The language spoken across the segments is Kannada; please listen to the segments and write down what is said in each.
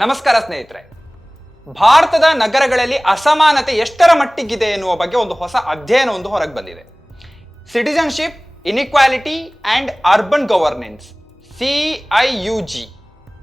ನಮಸ್ಕಾರ ಸ್ನೇಹಿತರೆ. ಭಾರತದ ನಗರಗಳಲ್ಲಿ ಅಸಮಾನತೆ ಎಷ್ಟರ ಮಟ್ಟಿಗಿದೆ ಎನ್ನುವ ಬಗ್ಗೆ ಒಂದು ಹೊಸ ಅಧ್ಯಯನ ಒಂದು ಹೊರಗೆ ಬಂದಿದೆ. Citizenship inequality and urban governance C I U G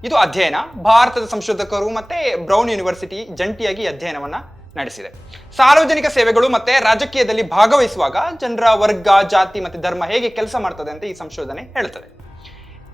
ಇದು ಅಧ್ಯಯನ ಭಾರತದ ಸಂಶೋಧಕರು ಮತ್ತೆ ಬ್ರೌನ್ ಯೂನಿವರ್ಸಿಟಿ ಜಂಟಿಯಾಗಿ ಅಧ್ಯಯನವನ್ನ ನಡೆಸಿದೆ. ಸಾರ್ವಜನಿಕ ಸೇವೆಗಳು ಮತ್ತೆ ರಾಜಕೀಯದಲ್ಲಿ ಭಾಗವಹಿಸುವಾಗ ಜನರ, ವರ್ಗ, ಜಾತಿ ಮತ್ತೆ ಧರ್ಮ ಹೇಗೆ ಕೆಲಸ ಮಾಡ್ತದೆ ಅಂತ ಈ ಸಂಶೋಧನೆ ಹೇಳ್ತದೆ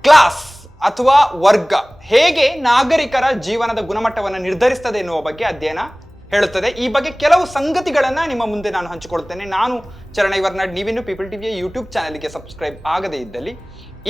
ಕ್ಲಾಸ್ ಅಥವಾ ವರ್ಗ ಹೇಗೆ ನಾಗರಿಕರ ಜೀವನದ ಗುಣಮಟ್ಟವನ್ನು ನಿರ್ಧರಿಸ್ತದೆ ಎನ್ನುವ ಬಗ್ಗೆ ಅಧ್ಯಯನ ಹೇಳುತ್ತದೆ. ಈ ಬಗ್ಗೆ ಕೆಲವು ಸಂಗತಿಗಳನ್ನು ನಿಮ್ಮ ಮುಂದೆ ನಾನು ಹಂಚಿಕೊಳ್ತೇನೆ ನಾನು ಚರಣ ಇವರ್ನಾಡ್ ನೀವಿನ್ನು ಪೀಪಲ್ ಟಿವಿಯ ಯೂಟ್ಯೂಬ್ ಚಾನಲ್ಗೆ ಸಬ್ಸ್ಕ್ರೈಬ್ ಆಗದೇ ಇದ್ದಲ್ಲಿ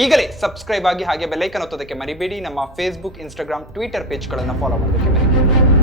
ಈಗಲೇ ಸಬ್ಸ್ಕ್ರೈಬ್ ಆಗಿ ಹಾಗೆ ಬೆಲ್ಲೈಕನ್ ಒತ್ತೋದಕ್ಕೆ ಮರಿಬೇಡಿ. ನಮ್ಮ ಫೇಸ್ಬುಕ್ ಇನ್ಸ್ಟಾಗ್ರಾಮ್ ಟ್ವಿಟರ್ ಪೇಜ್ಗಳನ್ನು ಫಾಲೋ ಮಾಡೋದಕ್ಕೆ ಮರಿಬೇಡಿ.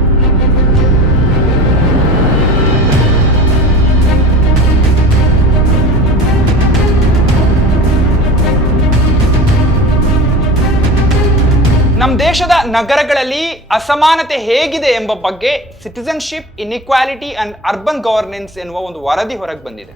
ದೇಶದ ನಗರಗಳಲ್ಲಿ ಅಸಮಾನತೆ ಹೇಗಿದೆ ಎಂಬ ಬಗ್ಗೆ citizenship inequality and urban governance ಎನ್ನುವ ಒಂದು ವರದಿ ಹೊರಗೆ ಬಂದಿದೆ.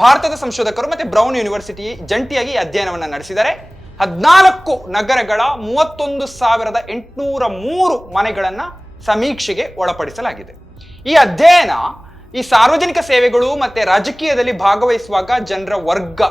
ಭಾರತದ ಸಂಶೋಧಕರು ಮತ್ತೆ ಬ್ರೌನ್ ಯೂನಿವರ್ಸಿಟಿ ಜಂಟಿಯಾಗಿ ಅಧ್ಯಯನವನ್ನು ನಡೆಸಿದ್ದಾರೆ. ಹದಿನಾಲ್ಕು ನಗರಗಳ ಮೂವತ್ತೊಂದು ಸಾವಿರದ ಎಂಟುನೂರ ಮೂರು ಮನೆಗಳನ್ನು ಸಮೀಕ್ಷೆಗೆ ಒಳಪಡಿಸಲಾಗಿದೆ. ಈ ಅಧ್ಯಯನ ಈ ಸಾರ್ವಜನಿಕ ಸೇವೆಗಳು ಮತ್ತೆ ರಾಜಕೀಯದಲ್ಲಿ ಭಾಗವಹಿಸುವಾಗ ಜನರ ವರ್ಗ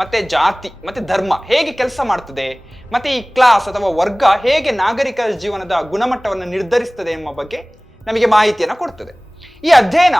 ಮತ್ತೆ ಜಾತಿ, ಮತ್ತೆ ಧರ್ಮ ಹೇಗೆ ಕೆಲಸ ಮಾಡ್ತದೆ, ಮತ್ತೆ ಈ ಕ್ಲಾಸ್ ಅಥವಾ ವರ್ಗ ಹೇಗೆ ನಾಗರಿಕರ ಜೀವನದ ಗುಣಮಟ್ಟವನ್ನು ನಿರ್ಧರಿಸ್ತದೆ ಎಂಬ ಬಗ್ಗೆ ನಮಗೆ ಮಾಹಿತಿಯನ್ನು ಕೊಡ್ತದೆ. ಈ ಅಧ್ಯಯನ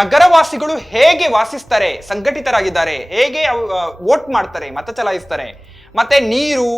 ನಗರವಾಸಿಗಳು ಹೇಗೆ ವಾಸಿಸ್ತಾರೆ, ಸಂಘಟಿತರಾಗಿದ್ದಾರೆ, ಹೇಗೆ ವೋಟ್ ಮಾಡ್ತಾರೆ, ಮತ ಚಲಾಯಿಸ್ತಾರೆ, ಮತ್ತೆ ನೀರು,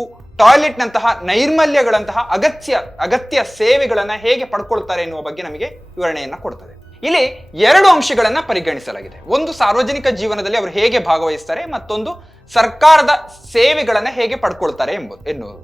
ಟಾಯ್ಲೆಟ್ನಂತಹ ನೈರ್ಮಲ್ಯಗಳಂತಹ ಅಗತ್ಯ ಅಗತ್ಯ ಸೇವೆಗಳನ್ನು ಹೇಗೆ ಪಡ್ಕೊಳ್ತಾರೆ ಎನ್ನುವ ಬಗ್ಗೆ ನಮಗೆ ವಿವರಣೆಯನ್ನು ಕೊಡ್ತದೆ. ಇಲ್ಲಿ ಎರಡು ಅಂಶಗಳನ್ನ ಪರಿಗಣಿಸಲಾಗಿದೆ. ಒಂದು ಸಾರ್ವಜನಿಕ ಜೀವನದಲ್ಲಿ ಅವರು ಹೇಗೆ ಭಾಗವಹಿಸ್ತಾರೆ ಮತ್ತೊಂದು ಸರ್ಕಾರದ ಸೇವೆಗಳನ್ನ ಹೇಗೆ ಪಡ್ಕೊಳ್ತಾರೆ ಎಂಬುದು ಎನ್ನುವುದು.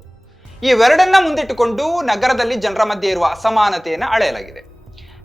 ಇವೆರಡನ್ನ ಮುಂದಿಟ್ಟುಕೊಂಡು ನಗರದಲ್ಲಿ ಜನರ ಮಧ್ಯೆ ಇರುವ ಅಸಮಾನತೆಯನ್ನು ಅಳೆಯಲಾಗಿದೆ.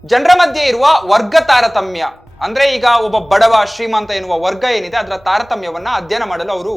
ಜನರ ಮಧ್ಯೆ ಇರುವ ವರ್ಗ ತಾರತಮ್ಯ, ಅಂದ್ರೆ ಈಗ ಒಬ್ಬ ಬಡವ, ಶ್ರೀಮಂತ ಎನ್ನುವ ವರ್ಗ ಏನಿದೆ, ಅದರ ತಾರತಮ್ಯವನ್ನ ಅಧ್ಯಯನ ಮಾಡಲು ಅವರು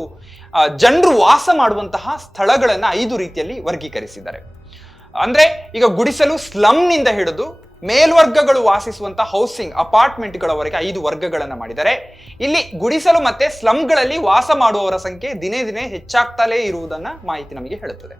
ಜನರು ವಾಸ ಮಾಡುವಂತಹ ಸ್ಥಳಗಳನ್ನ ಐದು ರೀತಿಯಲ್ಲಿ ವರ್ಗೀಕರಿಸಿದ್ದಾರೆ. ಅಂದ್ರೆ ಈಗ ಗುಡಿಸಲು ಸ್ಲಮ್ನಿಂದ ಹಿಡಿದು ಮೇಲ್ವರ್ಗಗಳು ವಾಸಿಸುವಂತ ಹೌಸಿಂಗ್ ಅಪಾರ್ಟ್ಮೆಂಟ್ಗಳವರೆಗೆ ಐದು ವರ್ಗಗಳನ್ನ ಮಾಡಿದ್ದಾರೆ. ಇಲ್ಲಿ ಗುಡಿಸಲು ಮತ್ತೆ ಸ್ಲಮ್ಗಳಲ್ಲಿ ವಾಸ ಮಾಡುವವರ ಸಂಖ್ಯೆ ದಿನೇ ದಿನೇ ಹೆಚ್ಚಾಗ್ತಲೇ ಇರುವುದನ್ನ ಮಾಹಿತಿ ನಮಗೆ ಹೇಳುತ್ತದೆ.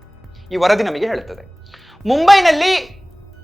ಈ ವರದಿ ನಮಗೆ ಹೇಳುತ್ತದೆ. ಮುಂಬೈನಲ್ಲಿ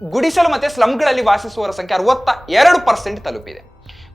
ಗುಡಿಸಲು ಮತ್ತೆ ಸ್ಲಮ್ಗಳಲ್ಲಿ ವಾಸಿಸುವವರ ಸಂಖ್ಯೆ ಅರವತ್ತ ಎರಡು ಪರ್ಸೆಂಟ್ ತಲುಪಿದೆ.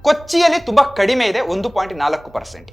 ಕೊಚ್ಚಿಯಲ್ಲಿ ತುಂಬಾ ಕಡಿಮೆ ಇದೆ, ಒಂದು ಪಾಯಿಂಟ್ ನಾಲ್ಕು ಪರ್ಸೆಂಟ್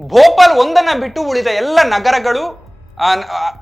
ಭೋಪಾಲ್ ಒಂದನ್ನ ಬಿಟ್ಟು ಉಳಿದ ಎಲ್ಲ ನಗರಗಳು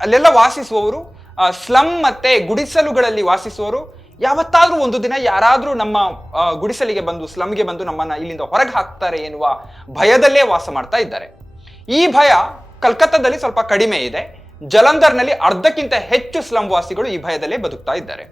ಅಲ್ಲೆಲ್ಲ ವಾಸಿಸುವವರು ಸ್ಲಮ್ ಮತ್ತೆ ಗುಡಿಸಲುಗಳಲ್ಲಿ ವಾಸಿಸುವವರು ಯಾವತ್ತಾದ್ರೂ ಒಂದು ದಿನ ಯಾರಾದ್ರೂ ನಮ್ಮ ಗುಡಿಸಲಿಗೆ ಬಂದು, ಸ್ಲಮ್ಗೆ ಬಂದು ನಮ್ಮನ್ನ ಇಲ್ಲಿಂದ ಹೊರಗೆ ಹಾಕ್ತಾರೆ ಎನ್ನುವ ಭಯದಲ್ಲೇ ವಾಸ ಮಾಡ್ತಾ ಇದ್ದಾರೆ. ಈ ಭಯ ಕಲ್ಕತ್ತಾದಲ್ಲಿ ಸ್ವಲ್ಪ ಕಡಿಮೆ ಇದೆ. ಜಲಂಧರ್ನಲ್ಲಿ ಅರ್ಧಕ್ಕಿಂತ ಹೆಚ್ಚು ಸ್ಲಂ ವಾಸಿಗಳು ಈ ಭಯದಲ್ಲೇ ಬದುಕ್ತಾ ಇದ್ದಾರೆ.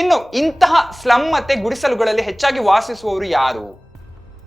ಇನ್ನು ಇಂತಹ ಸ್ಲಂ ಮತ್ತೆ ಗುಡಿಸಲುಗಳಲ್ಲಿ ಹೆಚ್ಚಾಗಿ ವಾಸಿಸುವವರು ಯಾರು?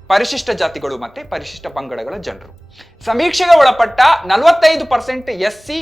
ಪರಿಶಿಷ್ಟ ಜಾತಿಗಳು ಮತ್ತೆ ಪರಿಶಿಷ್ಟ ಪಂಗಡಗಳ ಜನರು. ಸಮೀಕ್ಷೆಗೆ ಒಳಪಟ್ಟ ನಲವತ್ತೈದು ಪರ್ಸೆಂಟ್ ಎಸ್ ಸಿ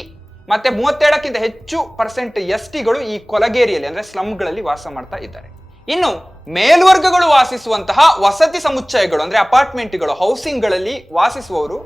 ಮತ್ತೆ ಮೂವತ್ತೇಳಕ್ಕಿಂತ ಹೆಚ್ಚು ಪರ್ಸೆಂಟ್ ಎಸ್ ಟಿಗಳು ಈ ಕೊಲಗೇರಿಯಲ್ಲಿ ಅಂದ್ರೆ ಸ್ಲಮ್ಗಳಲ್ಲಿ ವಾಸ ಮಾಡ್ತಾ ಇದ್ದಾರೆ. ಇನ್ನು ಮೇಲ್ವರ್ಗಗಳು ವಾಸಿಸುವಂತಹ ವಸತಿ ಸಮುಚ್ಚಯಗಳು ಅಂದ್ರೆ ಅಪಾರ್ಟ್ಮೆಂಟ್ಗಳು, ಹೌಸಿಂಗ್ಗಳಲ್ಲಿ ವಾಸಿಸುವವರು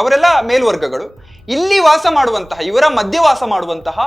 ಅವರೆಲ್ಲ ಮೇಲ್ವರ್ಗಗಳು. ಇಲ್ಲಿ ವಾಸ ಮಾಡುವಂತಹ, ಇವರ ಮಧ್ಯೆ ವಾಸ ಮಾಡುವಂತಹ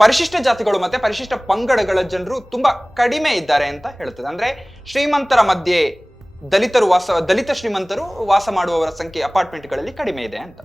ಪರಿಶಿಷ್ಟ ಜಾತಿಗಳು ಮತ್ತೆ ಪರಿಶಿಷ್ಟ ಪಂಗಡಗಳ ಜನರು ತುಂಬಾ ಕಡಿಮೆ ಇದ್ದಾರೆ ಅಂತ ಹೇಳ್ತದೆ. ಅಂದ್ರೆ ಶ್ರೀಮಂತರ ಮಧ್ಯೆ ದಲಿತರು ವಾಸ, ದಲಿತ ಶ್ರೀಮಂತರು ವಾಸ ಮಾಡುವವರ ಸಂಖ್ಯೆ ಅಪಾರ್ಟ್ಮೆಂಟ್ಗಳಲ್ಲಿ ಕಡಿಮೆ ಇದೆ ಅಂತ.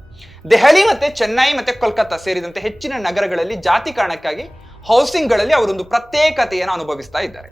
ದೆಹಲಿ ಮತ್ತೆ ಚೆನ್ನೈ ಮತ್ತೆ ಕೋಲ್ಕತ್ತಾ ಸೇರಿದಂತೆ ಹೆಚ್ಚಿನ ನಗರಗಳಲ್ಲಿ ಜಾತಿ ಕಾರಣಕ್ಕಾಗಿ ಹೌಸಿಂಗ್ಗಳಲ್ಲಿ ಅವರೊಂದು ಪ್ರತ್ಯೇಕತೆಯನ್ನು ಅನುಭವಿಸ್ತಾ ಇದ್ದಾರೆ.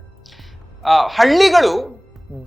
ಹಳ್ಳಿಗಳು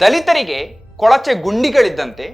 ದಲಿತರಿಗೆ ಕೊಳಚೆ ಗುಂಡಿಗಳಿದ್ದಂತೆ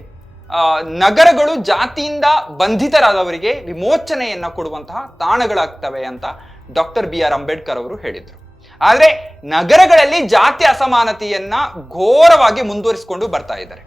ನಗರಗಳು ಜಾತಿಯಿಂದ ಬಂಧಿತರಾದವರಿಗೆ ವಿಮೋಚನೆಯನ್ನ ಕೊಡುವಂತಹ ತಾಣಗಳಾಗ್ತವೆ ಅಂತ ಡಾಕ್ಟರ್ ಬಿ ಆರ್ ಅಂಬೇಡ್ಕರ್ ಅವರು ಹೇಳಿದ್ರು. ಆದ್ರೆ ನಗರಗಳಲ್ಲಿ ಜಾತಿ ಅಸಮಾನತೆಯನ್ನ ಘೋರವಾಗಿ ಮುಂದುವರಿಸಿಕೊಂಡು ಬರ್ತಾ ಇದ್ದಾರೆ.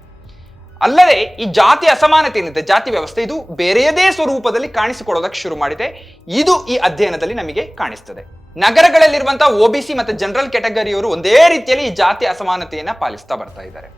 ಅಲ್ಲದೆ ಈ ಜಾತಿ ಅಸಮಾನತೆ ಏನಿದೆ, ಜಾತಿ ವ್ಯವಸ್ಥೆ ಇದು ಬೇರೆಯದೇ ಸ್ವರೂಪದಲ್ಲಿ ಕಾಣಿಸಿಕೊಳ್ಳೋದಕ್ಕೆ ಶುರು ಮಾಡಿದೆ. ಇದು ಈ ಅಧ್ಯಯನದಲ್ಲಿ ನಮಗೆ ಕಾಣಿಸ್ತದೆ. ನಗರಗಳಲ್ಲಿರುವಂತಹ ಒ ಬಿ ಸಿ ಮತ್ತೆ ಜನರಲ್ ಕ್ಯಾಟಗರಿಯವರು ಒಂದೇ ರೀತಿಯಲ್ಲಿ ಈ ಜಾತಿ ಅಸಮಾನತೆಯನ್ನ ಪಾಲಿಸ್ತಾ ಬರ್ತಾ ಇದ್ದಾರೆ.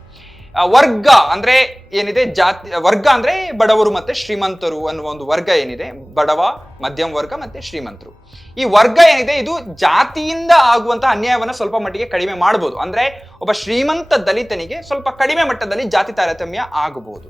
ವರ್ಗ ಅಂದ್ರೆ ಏನಿದೆ? ಜಾತಿ, ವರ್ಗ ಅಂದ್ರೆ ಬಡವರು ಮತ್ತೆ ಶ್ರೀಮಂತರು ಅನ್ನುವ ಒಂದು ವರ್ಗ ಏನಿದೆ? ಬಡವ, ಮಧ್ಯಮ ವರ್ಗ ಮತ್ತೆ ಶ್ರೀಮಂತರು. ಈ ವರ್ಗ ಏನಿದೆ? ಇದು ಜಾತಿಯಿಂದ ಆಗುವಂತಹ ಅನ್ಯಾಯವನ್ನು ಸ್ವಲ್ಪ ಮಟ್ಟಿಗೆ ಕಡಿಮೆ ಮಾಡಬಹುದು ಅಂದ್ರೆ ಒಬ್ಬ ಶ್ರೀಮಂತ ದಲಿತನಿಗೆ ಸ್ವಲ್ಪ ಕಡಿಮೆ ಮಟ್ಟದಲ್ಲಿ ಜಾತಿ ತಾರತಮ್ಯ ಆಗಬಹುದು.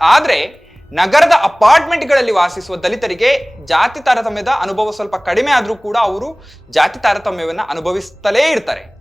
ಆದ್ರೆ ನಗರದ ಅಪಾರ್ಟ್ಮೆಂಟ್ಗಳಲ್ಲಿ ವಾಸಿಸುವ ದಲಿತರಿಗೆ ಜಾತಿ ತಾರತಮ್ಯದ ಅನುಭವ ಸ್ವಲ್ಪ ಕಡಿಮೆ ಆದರೂ ಕೂಡ ಅವರು ಜಾತಿ ತಾರತಮ್ಯವನ್ನ ಅನುಭವಿಸ್ತಲೇ ಇರ್ತಾರೆ.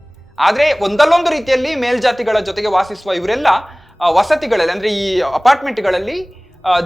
ಆದ್ರೆ ಒಂದಲ್ಲೊಂದು ರೀತಿಯಲ್ಲಿ ಮೇಲ್ಜಾತಿಗಳ ಜೊತೆಗೆ ವಾಸಿಸುವ ಇವರೆಲ್ಲ ವಸತಿಗಳಲ್ಲಿ, ಅಂದ್ರೆ ಈ ಅಪಾರ್ಟ್ಮೆಂಟ್ಗಳಲ್ಲಿ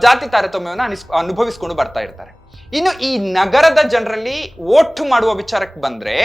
ಜಾತಿ ತಾರತಮ್ಯವನ್ನು ಅನಿಸ್, ಅನುಭವಿಸ್ಕೊಂಡು ಬರ್ತಾ ಇರ್ತಾರೆ. ಇನ್ನು ಈ ನಗರದ ಜನರಲ್ಲಿ ಓಟು ಮಾಡುವ ವಿಚಾರಕ್ಕೆ ಬಂದ್ರೆ,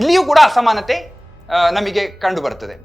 ಇಲ್ಲಿಯೂ ಕೂಡ ಅಸಮಾನತೆ ನಮಗೆ ಕಂಡು ಬರ್ತದೆ.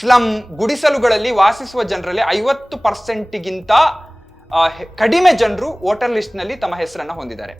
ಸ್ಲಮ್ ಗುಡಿಸಲುಗಳಲ್ಲಿ ವಾಸಿಸುವ ಜನರಲ್ಲಿ ಐವತ್ತು ಪರ್ಸೆಂಟ್ಗಿಂತ ಕಡಿಮೆ ಜನರು ವೋಟರ್ ಲಿಸ್ಟ್ನಲ್ಲಿ ತಮ್ಮ ಹೆಸರನ್ನು ಹೊಂದಿದ್ದಾರೆ.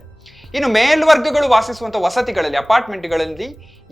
ಇನ್ನು ಮೇಲ್ವರ್ಗಗಳು ವಾಸಿಸುವಂಥ ವಸತಿಗಳಲ್ಲಿ, ಅಪಾರ್ಟ್ಮೆಂಟ್ಗಳಲ್ಲಿ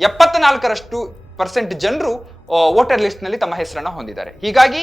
ಎಪ್ಪತ್ನಾಲ್ಕರಷ್ಟು ಪರ್ಸೆಂಟ್ ಜನರು ವೋಟರ್ ಲಿಸ್ಟ್ನಲ್ಲಿ ತಮ್ಮ ಹೆಸರನ್ನು ಹೊಂದಿದ್ದಾರೆ. ಹೀಗಾಗಿ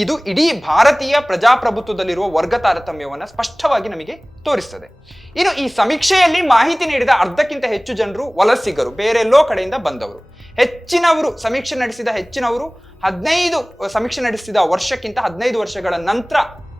ಇದು ಇಡೀ ಭಾರತೀಯ ಪ್ರಜಾಪ್ರಭುತ್ವದಲ್ಲಿರುವ ವರ್ಗ ತಾರತಮ್ಯವನ್ನು ಸ್ಪಷ್ಟವಾಗಿ ನಮಗೆ ತೋರಿಸ್ತದೆ. ಇನ್ನು ಈ ಸಮೀಕ್ಷೆಯಲ್ಲಿ ಮಾಹಿತಿ ನೀಡಿದ ಅರ್ಧಕ್ಕಿಂತ ಹೆಚ್ಚು ಜನರು ವಲಸಿಗರು ಬೇರೆಲ್ಲೋ ಕಡೆಯಿಂದ ಬಂದವರು. ಹೆಚ್ಚಿನವರು ಸಮೀಕ್ಷೆ ನಡೆಸಿದ ಹೆಚ್ಚಿನವರು ಹದಿನೈದು, ಸಮೀಕ್ಷೆ ನಡೆಸಿದ ವರ್ಷಕ್ಕಿಂತ ಹದಿನೈದು ವರ್ಷಗಳ ನಂತರ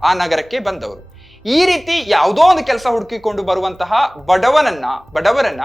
ಆ ನಗರಕ್ಕೆ ಬಂದವರು. ಈ ರೀತಿ ಯಾವುದೋ ಒಂದು ಕೆಲಸ ಹುಡುಕಿಕೊಂಡು ಬರುವಂತಹ ಬಡವನನ್ನ, ಬಡವರನ್ನ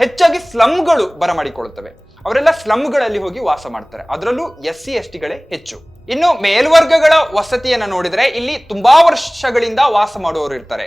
ಹೆಚ್ಚಾಗಿ ಸ್ಲಮ್ಗಳು ಬರಮಾಡಿಕೊಳ್ಳುತ್ತವೆ. ಅವರೆಲ್ಲ ಸ್ಲಮ್ಗಳಲ್ಲಿ ಹೋಗಿ ವಾಸ ಮಾಡ್ತಾರೆ. ಅದರಲ್ಲೂ ಎಸ್ ಸಿ, ಎಸ್ ಟಿಗಳೇ ಹೆಚ್ಚು. ಇನ್ನು ಮೇಲ್ವರ್ಗಗಳ ವಸತಿಯನ್ನ ನೋಡಿದ್ರೆ ಇಲ್ಲಿ ತುಂಬಾ ವರ್ಷಗಳಿಂದ ವಾಸ ಮಾಡುವವರು ಇರ್ತಾರೆ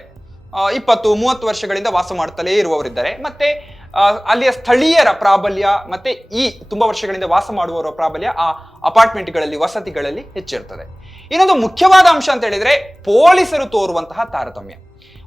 ಇಪ್ಪತ್ತು, ಮೂವತ್ತು ವರ್ಷಗಳಿಂದ ವಾಸ ಮಾಡ್ತಲೇ ಇರುವವರಿದ್ದಾರೆ. ಮತ್ತೆ ಅಲ್ಲಿಯ ಸ್ಥಳೀಯರ ಪ್ರಾಬಲ್ಯ ಮತ್ತೆ ಈ ತುಂಬಾ ವರ್ಷಗಳಿಂದ ವಾಸ ಮಾಡುವವರ ಪ್ರಾಬಲ್ಯ ಆ ಅಪಾರ್ಟ್ಮೆಂಟ್ಗಳಲ್ಲಿ, ವಸತಿಗಳಲ್ಲಿ ಹೆಚ್ಚಿರ್ತದೆ ಇನ್ನೊಂದು ಮುಖ್ಯವಾದ ಅಂಶ ಅಂತ ಹೇಳಿದ್ರೆ ಪೊಲೀಸರು ತೋರುವಂತಹ ತಾರತಮ್ಯ.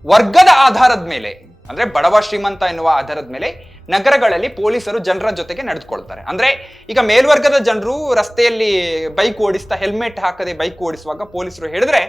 ವರ್ಗದ ಆಧಾರದ ಮೇಲೆ ಅಂದ್ರೆ ಬಡವ ಶ್ರೀಮಂತ ಎನ್ನುವ ಆಧಾರದ ಮೇಲೆ ನಗರಗಳಲ್ಲಿ ಪೊಲೀಸರು ಜನರ ಜೊತೆಗೆ ನಡೆದುಕೊಳ್ತಾರೆ. ಅಂದ್ರೆ ಈಗ ಮೇಲ್ವರ್ಗದ ಜನರು ರಸ್ತೆಯಲ್ಲಿ ಬೈಕ್ ಓಡಿಸ್ತಾ ಹೆಲ್ಮೆಟ್ ಹಾಕದೆ ಬೈಕ್ ಓಡಿಸುವಾಗ ಪೊಲೀಸರು ಹೇಳಿದ್ರೆ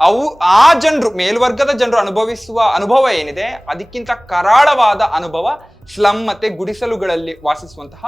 ಅವು ಆ ಜನರು, ಮೇಲ್ವರ್ಗದ ಜನರು ಅನುಭವಿಸುವ ಅನುಭವ ಏನಿದೆ? ಅದಕ್ಕಿಂತ ಕರಾಳವಾದ ಅನುಭವ ಸ್ಲಮ್ ಮತ್ತೆ ಗುಡಿಸಲುಗಳಲ್ಲಿ ವಾಸಿಸುವಂತಹ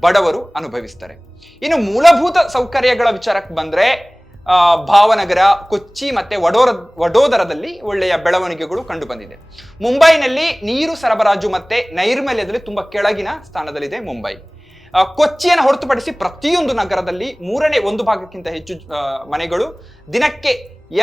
ಬಡವರು ಅನುಭವಿಸ್ತಾರೆ. ಇನ್ನು ಮೂಲಭೂತ ಸೌಕರ್ಯಗಳ ವಿಚಾರಕ್ಕೆ ಬಂದ್ರೆ ಭಾವನಗರ, ಕೊಚ್ಚಿ ಮತ್ತೆ ವಡೋರ, ವಡೋದರದಲ್ಲಿ ಒಳ್ಳೆಯ ಬೆಳವಣಿಗೆಗಳು ಕಂಡು ಬಂದಿದೆ ಮುಂಬೈನಲ್ಲಿ ನೀರು ಸರಬರಾಜು ಮತ್ತೆ ನೈರ್ಮಲ್ಯದಲ್ಲಿ ತುಂಬಾ ಕೆಳಗಿನ ಸ್ಥಾನದಲ್ಲಿದೆ ಮುಂಬೈ. ಕೊಚ್ಚಿಯನ್ನು ಹೊರತುಪಡಿಸಿ ಪ್ರತಿಯೊಂದು ನಗರದಲ್ಲಿ ಮೂರನೇ ಒಂದು ಭಾಗಕ್ಕಿಂತ ಹೆಚ್ಚು ಮನೆಗಳು, ದಿನಕ್ಕೆ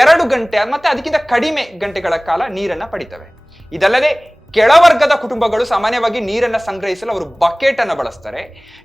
ಎರಡು ಗಂಟೆ ಮತ್ತೆ ಅದಕ್ಕಿಂತ ಕಡಿಮೆ ಗಂಟೆಗಳ ಕಾಲ ನೀರನ್ನ ಪಡಿತವೆ. ಇದಲ್ಲದೆ ಕೆಳವರ್ಗದ ಕುಟುಂಬಗಳು ಸಾಮಾನ್ಯವಾಗಿ ನೀರನ್ನು ಸಂಗ್ರಹಿಸಲು ಅವರು ಬಕೆಟ್ ಅನ್ನು ಬಳಸ್ತಾರೆ.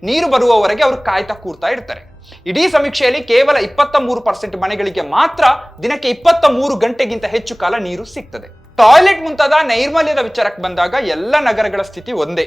ನೀರು ಬರುವವರೆಗೆ ಅವರು ಕಾಯ್ತಾ ಕೂರ್ತಾ ಇರ್ತಾರೆ. ಇಡೀ ಸಮೀಕ್ಷೆಯಲ್ಲಿ ಕೇವಲ ಇಪ್ಪತ್ತ ಮೂರು ಪರ್ಸೆಂಟ್ ಮನೆಗಳಿಗೆ ಮಾತ್ರ ದಿನಕ್ಕೆ ಇಪ್ಪತ್ತ ಮೂರು ಗಂಟೆಗಿಂತ ಹೆಚ್ಚು ಕಾಲ ನೀರು ಸಿಗ್ತದೆ. ಟಾಯ್ಲೆಟ್ ಮುಂತಾದ ನೈರ್ಮಲ್ಯದ ವಿಚಾರಕ್ಕೆ ಬಂದಾಗ ಎಲ್ಲ ನಗರಗಳ ಸ್ಥಿತಿ ಒಂದೇ.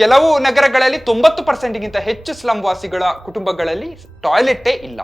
ಕೆಲವು ನಗರಗಳಲ್ಲಿ ತೊಂಬತ್ತು ಪರ್ಸೆಂಟ್ಗಿಂತ ಹೆಚ್ಚು ಸ್ಲಂ ವಾಸಿಗಳ ಕುಟುಂಬಗಳಲ್ಲಿ ಟಾಯ್ಲೆಟೇ ಇಲ್ಲ.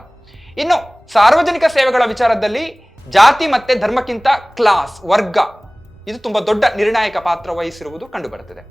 ಇನ್ನು ಸಾರ್ವಜನಿಕ ಸೇವೆಗಳ ವಿಚಾರದಲ್ಲಿ ಜಾತಿ ಮತ್ತೆ ಧರ್ಮಕ್ಕಿಂತ ಕ್ಲಾಸ್ ವರ್ಗ ಇದು ತುಂಬಾ ದೊಡ್ಡ ನಿರ್ಣಾಯಕ ಪಾತ್ರ ವಹಿಸಿರುವುದು ಕಂಡುಬರುತ್ತದೆ.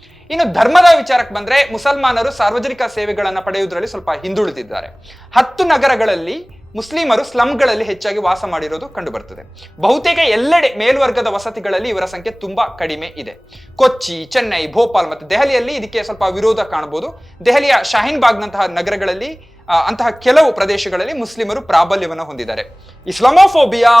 ಇನ್ನು ಧರ್ಮದ ವಿಚಾರಕ್ಕೆ ಬಂದ್ರೆ ಮುಸಲ್ಮಾನರು ಸಾರ್ವಜನಿಕ ಸೇವೆಗಳನ್ನು ಪಡೆಯುವುದರಲ್ಲಿ ಸ್ವಲ್ಪ ಹಿಂದುಳಿದಿದ್ದಾರೆ. ಹತ್ತು ನಗರಗಳಲ್ಲಿ ಮುಸ್ಲಿಮರು ಸ್ಲಂಗಳಲ್ಲಿ ಹೆಚ್ಚಾಗಿ ವಾಸ ಮಾಡಿರೋದು ಕಂಡುಬರ್ತದೆ. ಬಹುತೇಕ ಎಲ್ಲೆಡೆ ಮೇಲ್ವರ್ಗದ ವಸತಿಗಳಲ್ಲಿ ಇವರ ಸಂಖ್ಯೆ ತುಂಬಾ ಕಡಿಮೆ ಇದೆ. ಕೊಚ್ಚಿ, ಚೆನ್ನೈ, ಭೋಪಾಲ್ ಮತ್ತು ದೆಹಲಿಯಲ್ಲಿ ಇದಕ್ಕೆ ಸ್ವಲ್ಪ ವಿರೋಧ ಕಾಣಬಹುದು. ದೆಹಲಿಯ ಶಾಹೀನ್ ಬಾಗ್ನಂತಹ ನಗರಗಳಲ್ಲಿ ಅಂತಹ ಕೆಲವು ಪ್ರದೇಶಗಳಲ್ಲಿ ಮುಸ್ಲಿಮರು ಪ್ರಾಬಲ್ಯವನ್ನು ಹೊಂದಿದ್ದಾರೆ. ಇಸ್ಲಾಮೋಫೋಬಿಯಾ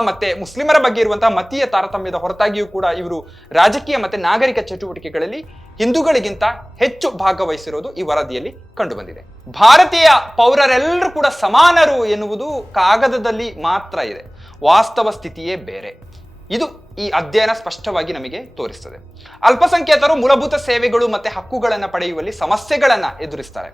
ಮತ್ತೆ ಮುಸ್ಲಿಮರ ಬಗ್ಗೆ ಇರುವಂತಹ ಮತೀಯ ತಾರತಮ್ಯದ ಹೊರತಾಗಿಯೂ ಕೂಡ ಇವರು ರಾಜಕೀಯ ಮತ್ತೆ ನಾಗರಿಕ ಚಟುವಟಿಕೆಗಳಲ್ಲಿ ಹಿಂದೂಗಳಿಗಿಂತ ಹೆಚ್ಚು ಭಾಗವಹಿಸಿರುವುದು ಈ ವರದಿಯಲ್ಲಿ ಕಂಡುಬಂದಿದೆ. ಭಾರತೀಯ ಪೌರರೆಲ್ಲರೂ ಕೂಡ ಸಮಾನರು ಎನ್ನುವುದು ಕಾಗದದಲ್ಲಿ ಮಾತ್ರ ಇದೆ. ವಾಸ್ತವ ಸ್ಥಿತಿಯೇ ಬೇರೆ. ಇದು ಈ ಅಧ್ಯಯನ ಸ್ಪಷ್ಟವಾಗಿ ನಮಗೆ ತೋರಿಸ್ತದೆ. ಅಲ್ಪಸಂಖ್ಯಾತರು ಮೂಲಭೂತ ಸೇವೆಗಳು ಮತ್ತೆ ಹಕ್ಕುಗಳನ್ನು ಪಡೆಯುವಲ್ಲಿ ಸಮಸ್ಯೆಗಳನ್ನ ಎದುರಿಸ್ತಾರೆ.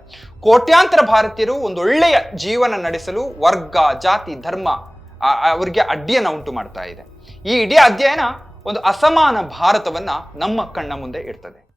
ಕೋಟ್ಯಾಂತರ ಭಾರತೀಯರು ಒಂದೊಳ್ಳೆಯ ಜೀವನ ನಡೆಸಲು ವರ್ಗ, ಜಾತಿ, ಧರ್ಮ ಅವರಿಗೆ ಅಡ್ಡಿಯನ್ನು ಉಂಟು ಮಾಡ್ತಾ ಇದೆ. ಈ ಇಡೀ ಅಧ್ಯಯನ ಒಂದು ಅಸಮಾನ ಭಾರತವನ್ನ ನಮ್ಮ ಕಣ್ಣ ಮುಂದೆ ಇಡ್ತದೆ.